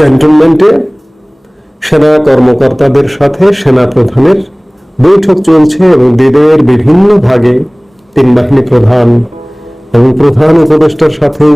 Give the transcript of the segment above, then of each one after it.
ক্যান্টনমেন্টে সেনা কর্মকর্তাদের সাথে সেনা প্রধানের বৈঠক চলছে এবং দিনের বিভিন্ন ভাগে তিন বাহিনী প্রধান এবং প্রধান উপদেষ্টার সাথেও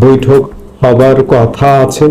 বৈঠক হবার কথা আছে।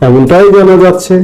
এমনটাই জানা যাচ্ছে।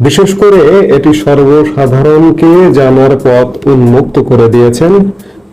বিশেষ করে এটি সর্বসাধারণকে জানার পথ উন্মুক্ত করে দিয়েছেন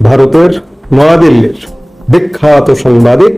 ভারতের নয়াদিল্লির বিখ্যাত সাংবাদিক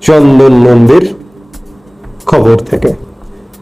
চন্দন নন্দীর খবর থেকে।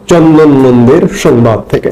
চন্দন নন্দীর সংবাদ থেকে।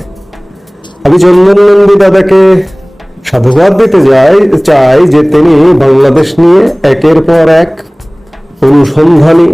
আমি চন্দন নন্দী দাদাকে সাধুবাদ দিতে যাই, চাই যে তিনি বাংলাদেশ নিয়ে একের পর এক অনুসন্ধানী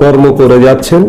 কর্ম করে যাচ্ছেন।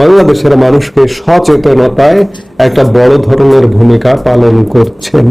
বাংলাদেশের মানুষকে সচেতনতায় একটা বড় ধরনের ভূমিকা পালন করছেন।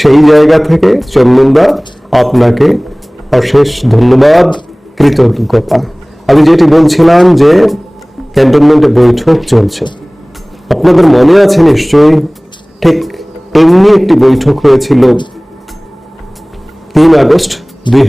সেই জায়গা থেকে চন্দনদা আপনাকে অশেষ ধন্যবাদ, কৃতজ্ঞতা। আমি যেটি বলছিলাম যে ক্যান্টনমেন্টে বৈঠক চলছে। আপনাদের মনে আছে নিশ্চয়ই? ঠিক এমনি একটি বৈঠক হয়েছিল তিন আগস্ট দুই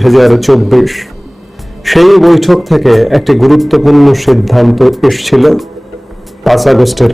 সেই বৈঠক থেকে একটি গুরুত্বপূর্ণ সিদ্ধান্ত এসেছিল পাঁচ আগস্টের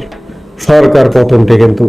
সরকার পতনটি কিন্তু।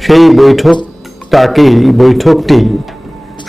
সেই বৈঠকটাকেই বৈঠকটি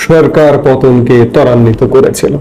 সরকার পতনকে ত্বরান্বিত করেছিল।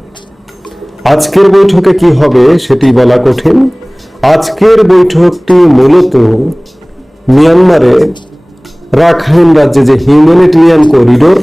আজকের বৈঠকে কি হবে সেটি বলা কঠিন। আজকের বৈঠকটি মূলত মিয়ানমারে রাখাইন রাজ্যে যে হিউম্যানিটেরিয়ান করিডোর,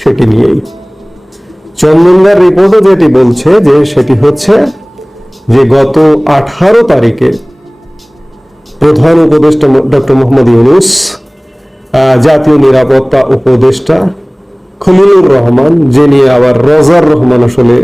সেটি নিয়েই। চন্দনদার রিপোর্টও যেটি বলছে যে সেটি হচ্ছে যে গত আঠারো তারিখে প্রধান উপদেষ্টা ডক্টর মোহাম্মদ ইউনুস জাতীয় নিরাপত্তা উপদেষ্টা খলিলুর রহমান, যে নিয়ে আবার রজার রহমান আসলে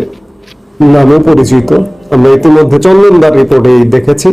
নামে পরিচিত, আমরা ইতিমধ্যে চন্দনদার রিপোর্টে দেখেছি।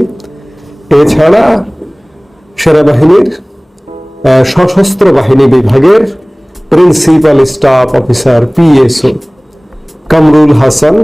এছাড়া সেনাবাহিনীর সশস্ত্র বাহিনী বিভাগের principal staff officer PSO Kamrul Hasan.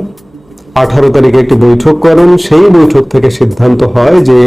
আঠারো তারিখে একটি বৈঠক করেন। সেই বৈঠক থেকে সিদ্ধান্ত হয় যে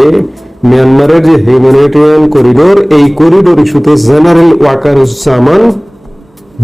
মিয়ানমারের যে হিউম্যানিটেরিয়ান করিডোর, এই করিডোর ইস্যুতে জেনারেল ওয়াকারুজ্জামান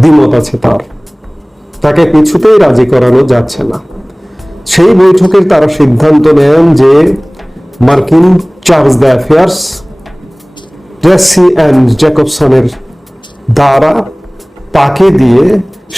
দ্বিমত আছে তার। তাকে কিছুতেই রাজি করানো যাচ্ছে না। সেই বৈঠকের তারা সিদ্ধান্ত নেন যে মার্কিন charge d' affaires Tracey Ann জ্যাকবসনের দ্বারা তাকে দিয়ে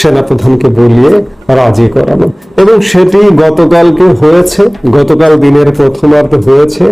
সেনাপ্রধানকে বলিয়ে রাজি করানো। এবং সেটি গতকালকে হয়েছে, গতকাল দিনের প্রথমার্ধে হয়েছে।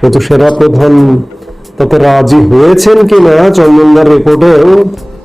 কিন্তু সেনাপ্রধান তাতে রাজি হয়েছেন কিনা চন্দনদার রিপোর্টেও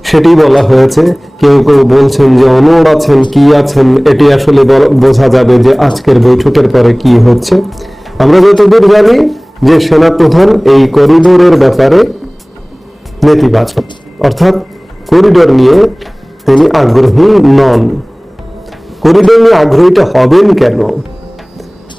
সেটি বলা হয়েছে। কেউ কেউ বলছেন যে অনড় আছেন, কি আছেন, এটি আসলে বোঝা যাবে যে আজকের বৈঠকের পরে কি হচ্ছে। আমরা যতদূর জানি যে সেনাপ্রধান এই করিডোরের ব্যাপারে নেতিবাচক। অর্থাৎ করিডোর নিয়ে তিনি আগ্রহী নন। করিডোর নিয়ে আগ্রহীটা হবেন কেন?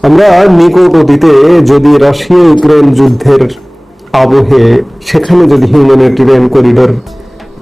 আমরা নিকট অতীতে যদি রাশিয়া ইউক্রেন যুদ্ধের আবহে, সেখানে যদি হিউম্যানিটেরিয়ান করিডোর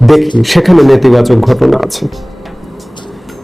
দেখি, সেখানে নেতিবাচক ঘটনা আছে।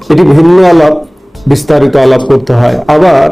এটি ভিন্ন আলাপ, বিস্তারিত আলাপ করতে হয়। আবার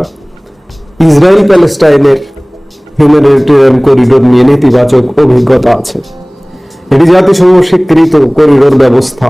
ইসরায়েল প্যালেস্টাইনের হিউম্যানিটেরিয়ান করিডোর নিয়ে নেতিবাচক অভিজ্ঞতা আছে। এটি জাতিসংঘ স্বীকৃত করিডোর ব্যবস্থা।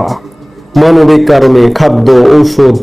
মানবিক কারণে খাদ্য, ঔষধ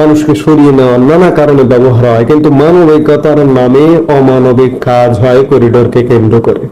মানুষকে সরিয়ে নেওয়ার নানা কারণে ব্যবহার হয়, কিন্তু মানবিকতার নামে অমানবিক কাজ হয় করিডোরকে কেন্দ্র করে।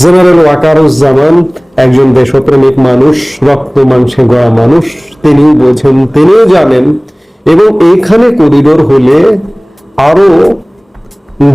জেনারেল ওয়াকারুজ্জামান একজন দেশপ্রেমিক মানুষ, রক্ত মাংসে গড়া মানুষ, তিনি বোঝেন, তিনিও জানেন, এবং এইখানে করিডোর হলে আরও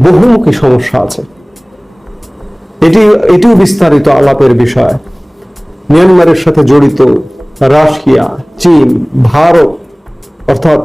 বহুমুখী সমস্যা আছে। এটি, এটিও বিস্তারিত আলাপের বিষয়। মিয়ানমারের সাথে জড়িত রাশিয়া, চীন, ভারত, অর্থাৎ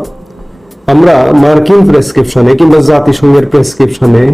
আমরা মার্কিন প্রেসক্রিপশনে কিংবা জাতিসংঘের প্রেসক্রিপশনে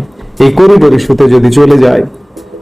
এই করিডোর ইস্যুতে যদি চলে যাই,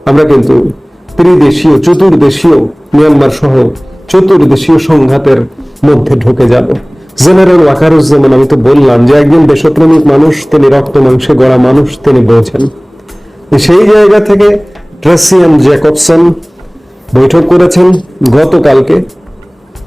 আমরা কিন্তু ত্রিদেশীয়, চতুর্দেশীয় মিয়ানমার সহ চতুর্দেশীয় সংঘাতের মধ্যে ঢুকে যাব। জেনারেল ওয়াকারুজ্জামান আমি তো বললাম যে একজন দেশপ্রেমিক মানুষ, তিনি রক্ত মাংসে গড়া মানুষ, তিনি বোঝেন। সেই জায়গা থেকে ট্রেসিয়ান জ্যাকবসন বৈঠক করেছেন। গতকালকে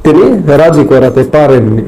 তিনি রাজি করাতে পারেননি।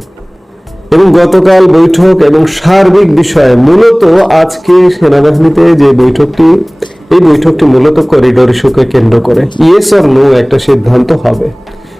এবং গতকাল বৈঠক এবং সার্বিক বিষয়ে মূলত আজকে সেনাবাহিনীতে যে বৈঠকটি, এই বৈঠকটি মূলত করিডোর ইস্যুকে কেন্দ্র করে। ইয়েস অর নো একটা সিদ্ধান্ত হবে।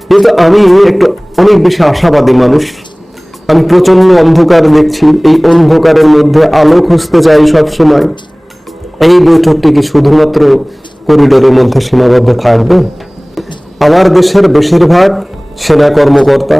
কিন্তু আমি একটু অনেক বেশি আশাবাদী মানুষ। আমি প্রচণ্ড অন্ধকার দেখছি। এই অন্ধকারের মধ্যে আলো খুঁজতে চাই সব সময় এই বৈঠকটি কি শুধুমাত্র করিডোরের মধ্যে সীমাবদ্ধ থাকবে। আমার দেশের বেশিরভাগ সেনা কর্মকর্তা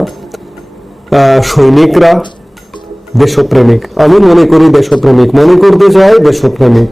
সৈনিকরা দেশপ্রেমিক। আমি মনে করি দেশপ্রেমিক। মনে করতে চাই দেশপ্রেমিক।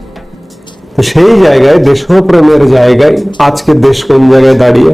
সেই জায়গায়, দেশপ্রেমের জায়গায়, আজকে দেশ কোন জায়গায় দাঁড়িয়ে,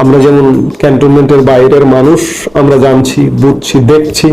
আমরা যেমন ক্যান্টনমেন্টের বাইরের মানুষ, আমরা জানছি, বুঝছি, দেখছি,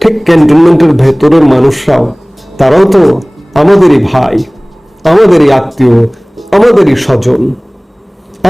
ঠিক ক্যান্টনমেন্টের ভেতরের মানুষরাও, তারাও তো আমাদেরই ভাই, আমাদেরই আত্মীয় আমাদেরই স্বজন,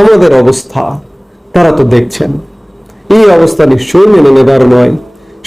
আমাদের অবস্থা, তারা তো দেখছেন। এই অবস্থা নিশ্চয়ই মেনে নেবার নয়।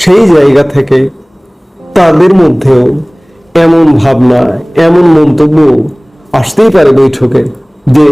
সেই জায়গা থেকে তাদের মধ্যেও এমন ভাবনা, এমন মন্তব্য আসতেই পারে বৈঠকে যে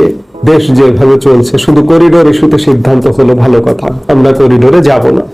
দেশ যেভাবে চলছে, শুধু করিডোর ইস্যুতে সিদ্ধান্ত হলো ভালো কথা, আমরা করিডোরে যাব না।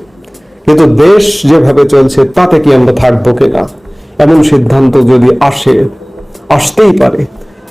কিন্তু দেশ যেভাবে চলছে, তাতে কি আমরা থাকব কিনা? এমন সিদ্ধান্ত যদি আসে, আসতেই পারে।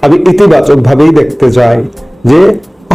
আমি ইতিবাচক ভাবেই দেখতে যাই যে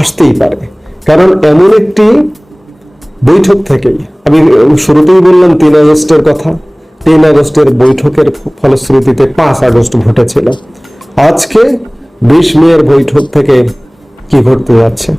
আসতেই পারে। কারণ এমন একটি বৈঠক থেকেই, আমি শুরুতেই বললাম তিন আগস্টের কথা, তিন আগস্টের বৈঠকের ফলশ্রুতিতে পাঁচ আগস্ট ঘটেছিল। আজকে বিশ মেয়ের বৈঠক থেকে কি ঘটতে যাচ্ছে?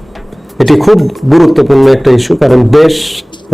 এটি খুব গুরুত্বপূর্ণ একটা ইস্যু, কারণ দেশ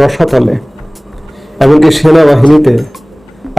রসাতলে, এমনকি সেনাবাহিনীতে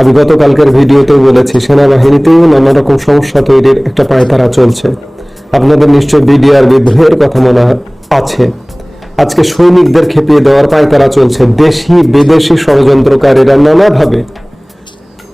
আমি গতকালকের ভিডিওতেও বলেছি, সেনাবাহিনীতেও নানা রকম সমস্যা তৈরির একটা পায়তারা চলছে। আপনাদের নিশ্চয় বিডিআর বিদ্রোহের কথা মনে আছে। আজকে সৈনিকদের খেপিয়ে দেওয়ার পায়তারা চলছে। দেশি, বিদেশি ষড়যন্ত্রকারীরা নানাভাবে।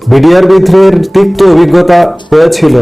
বিডিআর বিদ্রোহের তিক্ত অভিজ্ঞতা হয়েছিল।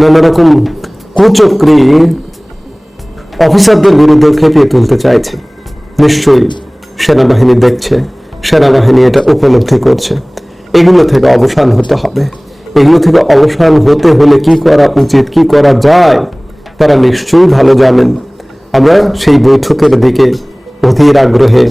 নানা রকম কুচক্রী অফিসারদের বিরুদ্ধে খেপিয়ে তুলতে চাইছে। নিশ্চয়ই সেনাবাহিনী দেখছে। সেনাবাহিনী এটা উপলব্ধি করছে। এগুলো থেকে অবসান হতে হবে। এগুলো থেকে অবসান হতে হলে কি করা উচিত, কি করা যায়, তারা নিশ্চয়ই ভালো জানেন। আমরা সেই বৈঠকের দিকে অধীর আগ্রহে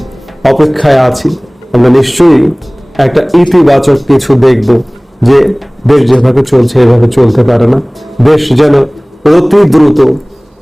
অপেক্ষায় আছি। আমরা নিশ্চয়ই একটা ইতিবাচক কিছু দেখব যে দেশ যেভাবে চলছে, এভাবে চলতে পারে না। দেশ যেন অতি দ্রুত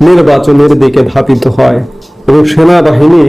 নির্বাচনের দিকে ধাপিত হয় এবং সেনাবাহিনী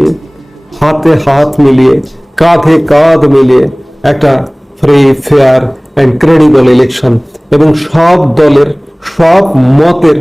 হাতে হাত মিলিয়ে, কাঁধে কাঁধ মিলিয়ে একটা free fair and credible election এবং সব দলের, সব মতের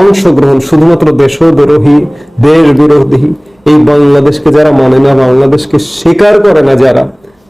অংশগ্রহণ শুধুমাত্র দেশদ্রোহী দেশ বিরোধী এই বাংলাদেশকে যারা মানে না, বাংলাদেশকে স্বীকার করে না যারা,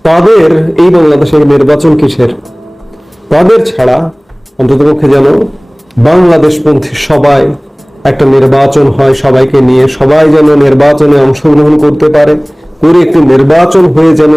তাদের এই বাংলাদেশের নির্বাচন কিসের? তাদের ছাড়া অন্ততপক্ষে যেন বাংলাদেশপন্থী সবাই একটা নির্বাচন হয়, সবাইকে নিয়ে সবাই যেন নির্বাচনে অংশগ্রহণ করতে পারে, করে একটি নির্বাচন হয়ে যেন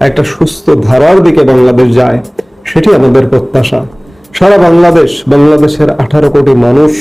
একটা সুস্থ ধারার দিকে বাংলাদেশ যায়, সেটি আমাদের প্রত্যাশা। সারা বাংলাদেশ বাংলাদেশের আঠারো কোটি মানুষ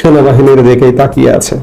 সেনাবাহিনীর দিকেই তাকিয়ে আছে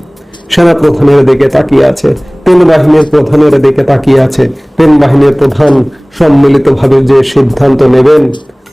সেনা প্রধানের দিকে তাকিয়ে আছে তেল বাহিনীর প্রধানের দিকে তাকিয়ে আছে তেল বাহিনীর প্রধান সম্মিলিতভাবে যে সিদ্ধান্ত নেবেন,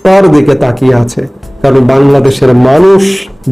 তার দিকে তাকিয়ে আছে, কারণ বাংলাদেশের মানুষ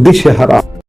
দিশেহারা।